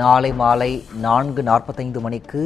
நாளை மாலை நான்கு நாற்பத்தைந்து மணிக்கு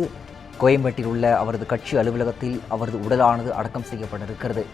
கோயம்பேட்டில் உள்ள அவரது கட்சி அலுவலகத்தில் அவரது உடலானது அடக்கம் செய்யப்பட இருக்கிறது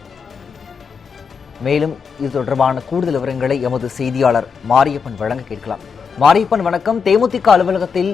மேலும் இது தொடர்பான கூடுதல் விவரங்களை எமது செய்தியாளர் மாரியப்பன் வழங்க கேட்கலாம். மாரியப்பன் வணக்கம். தேமுதிக அலுவலகத்தில்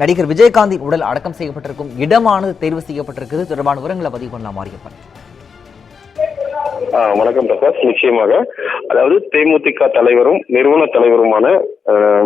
நடிகர் விஜயகாந்தின் உடல் அடக்கம் செய்யப்பட்டிருக்கும் இடமானது தேர்வு செய்யப்பட்டிருக்கிறது. தொடர்பான விவரங்களை பதிவு பண்ணலாம் மாரியப்பன். வணக்கம் பிரகாஷ். நிச்சயமாக. அதாவது தேமுதிக தலைவரும் நிறுவன தலைவருமான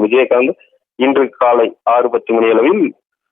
விஜயகாந்த் இன்று காலை ஆறு பத்து மணி அளவில்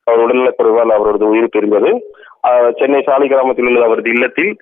அவர் உடல்நலக்குறைவால் அவரது உயிர் பிரிந்தது. சென்னை சாலை கிராமத்தில் உள்ள அவரது இல்லத்தில்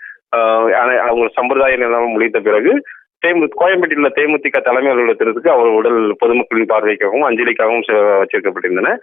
அவங்க சம்பிரதாய நிலம் முடித்த பிறகு தேமு கோயம்பேட்டில் உள்ள தேமுதிக தலைமை அலுவலகத்திற்கு அவர் உடல் பொதுமக்களின் பார்வைக்காகவும் அஞ்சலிக்காகவும் வச்சிருக்கப்பட்டிருந்தன.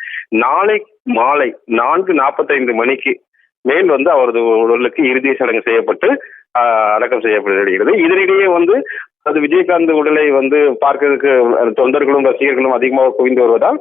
நாளை மாலை நான்கு நாற்பத்தைந்து மணிக்கு மேல் வந்து அவரது உடலுக்கு இறுதி சடங்கு செய்யப்பட்டு அடக்கம் செய்யப்படுகிறது இதனிடையே வந்து அது விஜயகாந்த் உடலை வந்து பார்க்கறதுக்கு தொண்டர்களும் ரசிகர்களும் அதிகமாக குவிந்து வருவதால்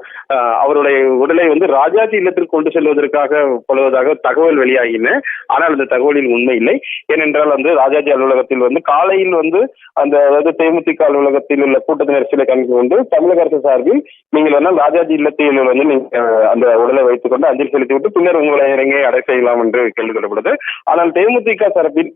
அவருடைய உடலை வந்து ராஜாஜி இல்லத்திற்கு கொண்டு செல்வதற்காக கொள்வதாக தகவல் வெளியாகின. ஆனால் அந்த தகவலில் உண்மை இல்லை. ஏனென்றால் வந்து ராஜாஜி அலுவலகத்தில் வந்து காலையில் வந்து அந்த அதாவது தேமுதிக அலுவலகத்தில் உள்ள கூட்டத்து நெரிசலை கணக்கு கொண்டு தமிழக அரசு சார்பில் நீங்கள் வேணால் ராஜாஜி இல்லத்தில் வந்து நீங்க அந்த உடலை வைத்துக் கொண்டு அஞ்சலி செலுத்திவிட்டு பின்னர் உங்களை இறங்கி அடை செய்யலாம் என்று கேள்விப்பட்டது. ஆனால் தேமுதிக சார்பில்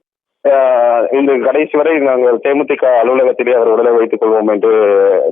இந்த கடைசி வரை நாங்கள் தேமுதிக அலுவலகத்திலே அவர் உடலை வைத்துக் கொள்வோம் என்று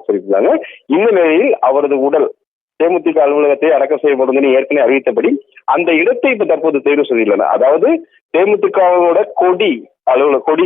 சொல்லியிருந்தாங்க. இந்த நிலையில் அவரது உடல் தேமுதிக அலுவலகத்தை அடக்கம் செய்யப்படும் என்று ஏற்கனவே அறிவித்தபடி அந்த இடத்தை இப்ப தற்போது தேர்வு செய்துள்ளனர் அதாவது தேமுதிகவோட கொடி அலுவலக கொடி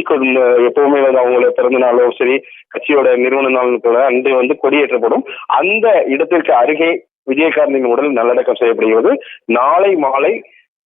எப்பவுமே வந்து அவங்களோட பிறந்த நாளோ சரி கட்சியோட நிறுவன நாளும் கூட அன்று வந்து கொடியேற்றப்படும். அந்த இடத்திற்கு அருகே விஜயகாந்தின் உடல் நல்லடக்கம் செய்யப்படுகிறது. நாளை மாலை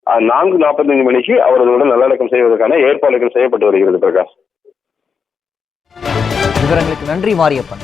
நான்கு நாற்பத்தஞ்சு மணிக்கு அவரது நல்லடக்கம் செய்வதற்கான ஏற்பாடுகள் செய்யப்பட்டு வருகிறது பிரகாஷ். விவரங்களுக்கு நன்றி மாரியப்பன்.